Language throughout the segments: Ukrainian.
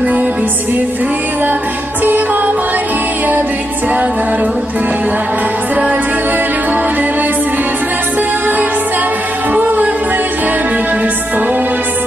небі світила, Діва Марія дитя народила, зраділи люди, весь світ звеселився, у Вифлеємі Христос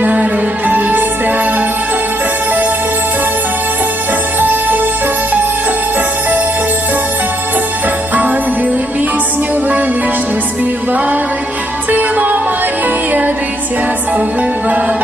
народився. Ангели пісню величну співали, Діва Марія дитя сповивала,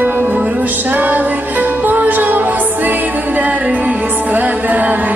в дорогу рушали, Божому сину дари складали.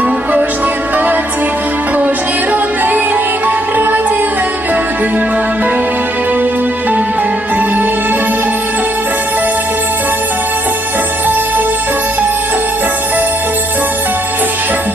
У кожній хаті, в кожній родині раділи люди дитині.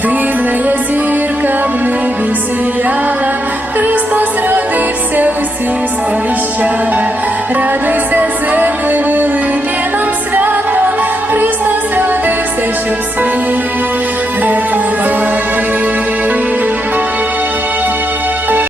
Дивна зірка в небі сіяла, Христос родився, усім сповіщала, радуйся, земле,